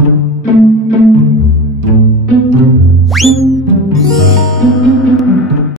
Thank you.